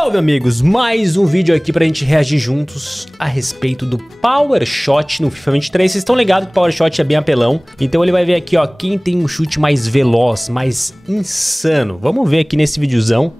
Salve amigos, mais um vídeo aqui pra gente reagir juntos a respeito do Power Shot no FIFA 23. Vocês estão ligados que o Power Shot é bem apelão, então ele vai ver aqui ó, quem tem um chute mais veloz, mais insano. Vamos ver aqui nesse videozão.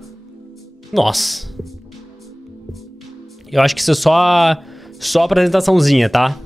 Nossa. Eu acho que isso é só, só apresentaçãozinha, tá?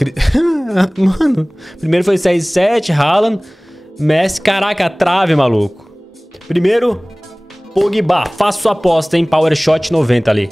Mano, primeiro foi 6-7, Haaland, Messi, caraca, trave, maluco. Primeiro, Pogba, faço sua aposta, hein? Power Shot 90 ali.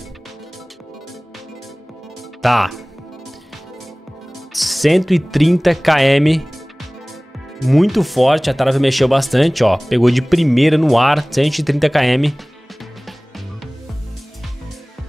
Tá. 130 km. Muito forte, a trave mexeu bastante, ó. Pegou de primeira no ar, 130 km.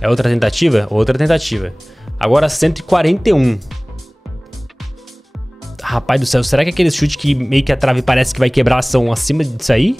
É outra tentativa? Outra tentativa. Agora 141. Rapaz do céu, será que aquele chute que meio que a trave parece que vai quebrar são acima disso aí?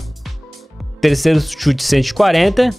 Terceiro chute 140.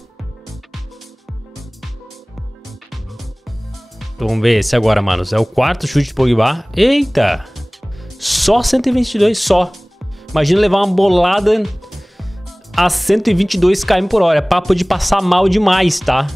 Então, vamos ver esse agora, manos. É o quarto chute de Pogba. Eita! Só 122, só. Imagina levar uma bolada a 122 km por hora. É papo de passar mal demais, tá?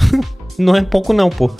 não é pouco não, pô.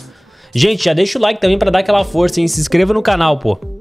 Gente, já deixa o like também pra dar aquela força, hein? Se inscreva no canal, pô.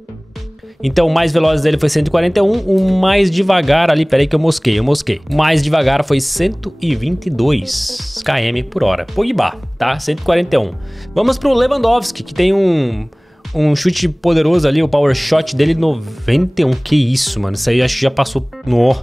Então o mais veloz dele foi 141, o mais devagar ali, peraí que eu mosquei, eu mosquei. O mais devagar foi 122 km por hora. Pogba, tá? 141. Vamos pro Lewandowski, que tem um um chute poderoso ali, o power shot dele 91. Que isso, mano? Isso aí acho que já passou no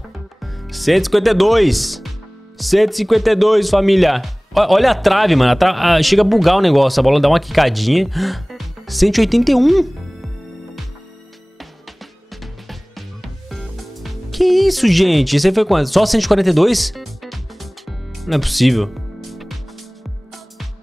152. 152, família. Olha a trave, mano. A ah, chega a bugar o negócio. A bola dá uma quicadinha. 181. Que isso, gente? Aí foi quanto? Só 142? Não é possível.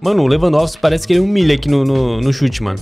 Mano, o Lewandowski parece que ele humilha aqui no, no, no chute, mano.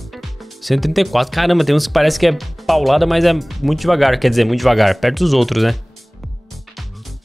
134. Caramba, tem uns que parece que é paulada, mas é muito devagar. Quer dizer, muito devagar. Perto dos outros, né?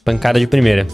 Pancada de primeira.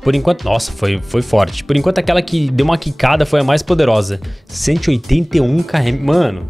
Por enquanto... Nossa, foi, foi forte. Por enquanto, aquela que deu uma quicada foi a mais poderosa. 181 km. Mano,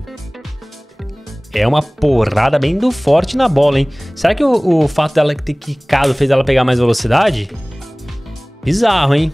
é uma porrada bem do forte na bola, hein? Será que o, o fato dela ter quicado fez ela pegar mais velocidade? Bizarro, hein?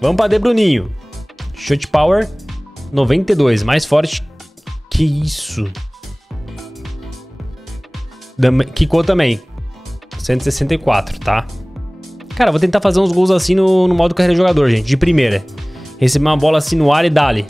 Vamos pra De Bruninho. Shot Power 92, mais forte que isso. Quicou também. 164, tá? Cara, vou tentar fazer uns gols assim no, no modo carreira jogador, gente. De primeira. Receber uma bola assim no ar e dali.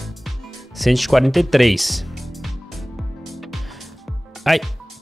143. Ai.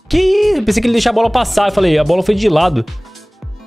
Que Eu pensei que ele ia deixar a bola passar. Eu falei, a bola foi de lado.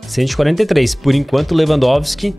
143. Por enquanto, Lewandowski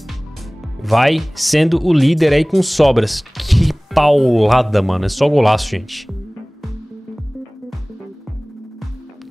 vai sendo o líder aí com sobras. Que paulada, mano. É só golaço, gente.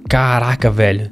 Caraca, velho.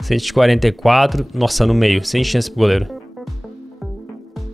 144. Nossa, no meio. Sem chance pro goleiro.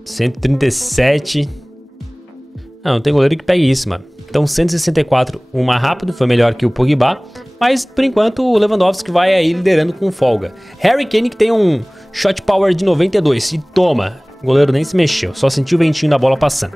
137. Não, não tem goleiro que pegue isso, mano. Então 164, o mais rápido, foi melhor que o Pogba. Mas por enquanto o Lewandowski vai aí liderando com folga. Harry Kane que tem um shot power de 92 e toma. O goleiro nem se mexeu, só sentiu o ventinho da bola passando.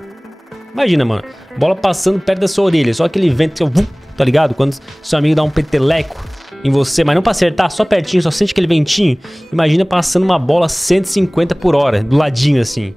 Imagina, mano, bola passando perto da sua orelha, só aquele vento, que tá ligado? Quando seu amigo dá um peteleco em você, mas não pra acertar, só pertinho, só sente aquele ventinho. Imagina passando uma bola 150 por hora, do ladinho assim.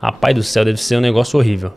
Rapaz do céu, deve ser um negócio horrível.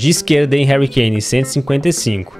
De esquerda em Harry Kane, 155.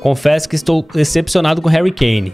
Confesso que estou decepcionado com Harry Kane.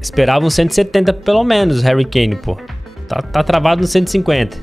Esperava um 170 pelo menos, Harry Kane, pô. Tá, tá travado no 150.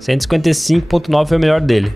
155.9 foi o melhor dele.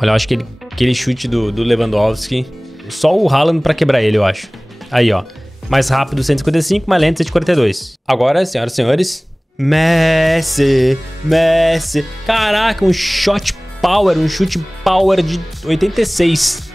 Olha, eu acho que ele, aquele chute do, do Lewandowski... Só o Haaland pra quebrar ele, eu acho. Aí, ó. Mais rápido 155, mais lento 142. Agora, senhoras e senhores, Messi, Messi. Caraca, um shot power, um chute power de 86.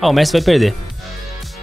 Ah, o Messi vai perder.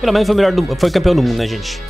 Pelo menos foi melhor do, foi campeão do mundo, né, gente?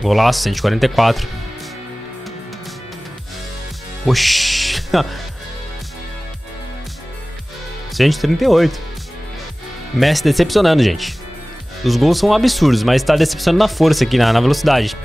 Golaço, 144. Oxi. 138. Messi decepcionando, gente. Os gols são absurdos, mas tá decepcionando na força aqui, na, na velocidade.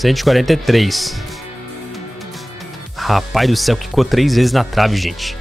143. Rapaz do céu, quicou três vezes na trave, gente.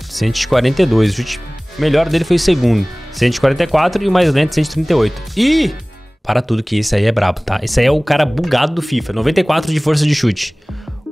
142. O chute melhor dele foi o segundo. 144 e o mais lento 138. E para tudo que esse aí é brabo, tá? Esse aí é o cara bugado do FIFA. 94 de força de chute.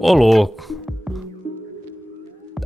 Ô, louco.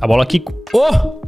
A bola aqui... Oh!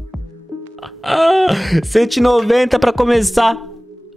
Ah, 190 pra começar.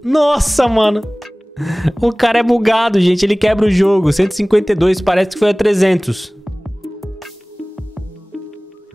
Nossa, mano. O cara é bugado, gente. Ele quebra o jogo. 152, parece que foi a 300.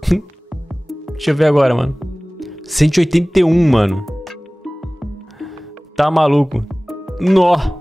Deixa eu ver agora, mano. 181, mano. Tá maluco. Nó.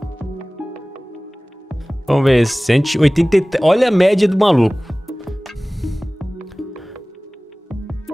Vamos ver. 183. Olha a média do maluco.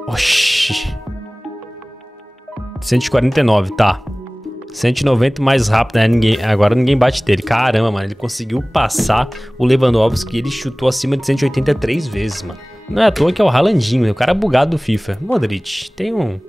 Oxi. 149, tá. 190 mais rápido, né? Ninguém, agora ninguém bate dele. Caramba, mano, ele conseguiu passar o Lewandowski. Ele chutou acima de 183 vezes, mano. Não é à toa que é o Haalandinho, né? o cara bugado do FIFA. Modric, tem um,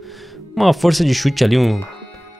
uma força de chute ali, um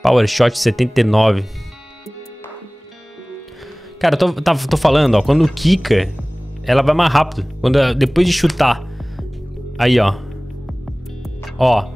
power shot 79. Cara, eu tô, tá, tô falando, ó, quando quica, ela vai mais rápido. Quando, depois de chutar. Aí, ó. Ó.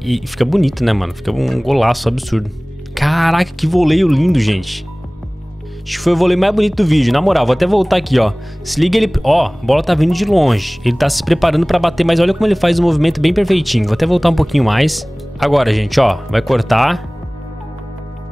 E fica bonito, né, mano? Fica um golaço absurdo. Caraca, que voleio lindo, gente. Acho que foi o voleio mais bonito do vídeo. Na moral, vou até voltar aqui, ó. Se liga ele... Ó, a bola tá vindo de longe. Ele tá se preparando pra bater, mas olha como ele faz o movimento bem perfeitinho. Vou até voltar um pouquinho mais. Agora, gente, ó. Vai cortar.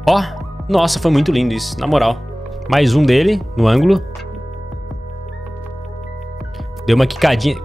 Ó. Nossa, foi muito lindo isso, na moral. Mais um dele, no ângulo. Deu uma quicadinha.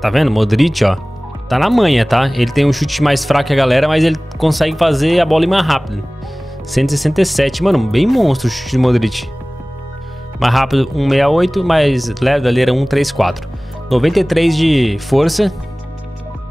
Tá vendo? Modric, ó. Tá na manha, tá? Ele tem um chute mais fraco que a galera, mas ele consegue fazer a bola ir mais rápido. 167, mano, bem monstro o chute de Modric. Mais rápido, 168, mais leve ali era 134. 93 de força.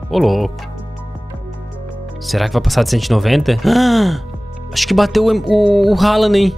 Ô, louco. Será que vai passar de 190? Ah, acho que bateu o, o, o Haaland, hein?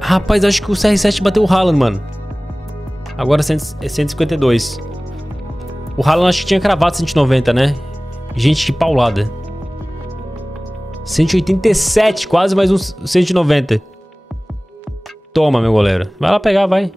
Rapaz, acho que o CR7 bateu o Haaland, mano. Agora 152. O Haaland acho que tinha cravado 190, né? Gente, que paulada. 187, quase mais uns 190. Toma, meu goleiro. Vai lá pegar, vai.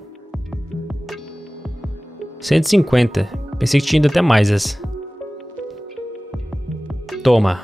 150. Pensei que tinha ido até mais essa. Toma.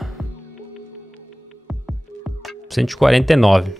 149.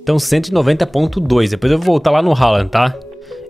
Então 190.2. Depois eu vou voltar lá no Haaland, tá?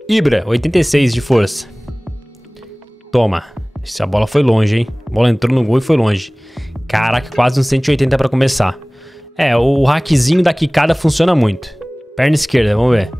Ibra, 86 de força. Toma. Essa bola foi longe, hein? A bola entrou no gol e foi longe. Caraca, quase uns 180 para começar. É, o hackzinho da quicada funciona muito. Perna esquerda, vamos ver.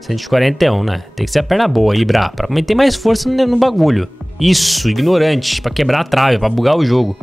141, né? Tem que ser a perna boa, Ibra, pra meter mais força no, no bagulho. Isso, ignorante, pra quebrar a trave, pra bugar o jogo.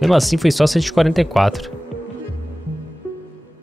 Mesmo assim, foi só 144.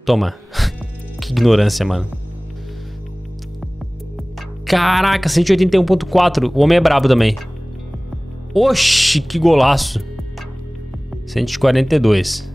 Toma. que ignorância, mano. Caraca, 181.4. O homem é brabo também. Oxi, que golaço. 142.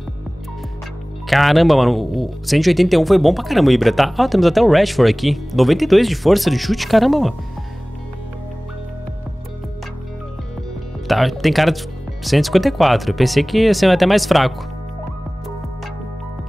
Caramba, mano. O 181 foi bom pra caramba, Ibra, tá? Ó, temos até o Rashford aqui. 92 de força de chute. Caramba, mano. Tá, tem cara de 154. Eu pensei que ia ser até mais fraco.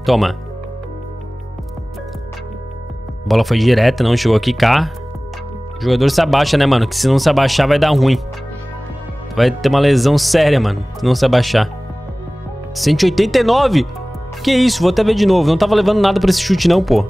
Toma. A bola foi direta, não chegou a quicar. O jogador se abaixa, né, mano? Que se não se abaixar vai dar ruim. Vai ter uma lesão séria, mano. Se não se abaixar. 189? Que isso? Vou até ver de novo. Não tava levando nada pra esse chute não, pô.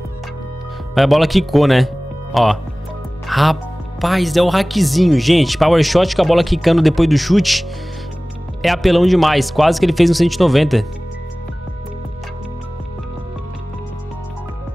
Mas a bola quicou, né? Ó. Rapaz, é o hackzinho, gente. Power shot com a bola quicando depois do chute. É apelão demais. Quase que ele fez um 190.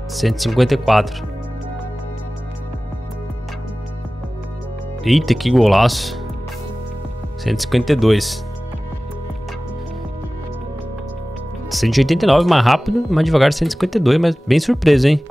154. Eita, que golaço. 152. 189 mais rápido, mais devagar 152, mas bem surpreso, hein?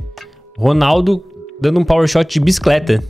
Ronaldo dando um power shot de bicicleta.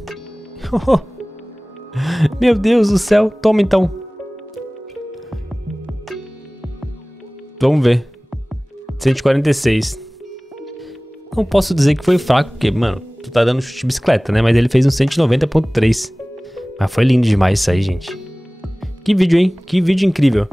Meu Deus do céu. Toma então. Vamos ver. 146. Não posso dizer que foi fraco, porque, mano, tu tá dando chute de bicicleta, né? Mas ele fez um 190.3. Mas foi lindo demais isso aí, gente. Que vídeo, hein? Que vídeo incrível.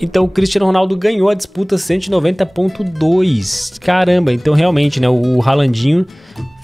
Então o Cristiano Ronaldo ganhou a disputa 190.2. Caramba, então realmente, né? O Haalandinho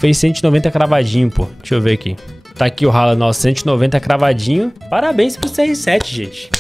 fez 190 cravadinho, pô. Deixa eu ver aqui. Tá aqui o Haaland, ó, 190 cravadinho. Parabéns pro CR7, gente.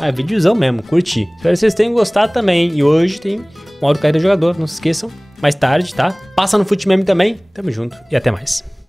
Ah, videozão mesmo, curti. Espero que vocês tenham gostado também. E hoje tem modo carreira jogador, não se esqueçam. Mais tarde, tá? Passa no Fute Meme também. Tamo junto e até mais.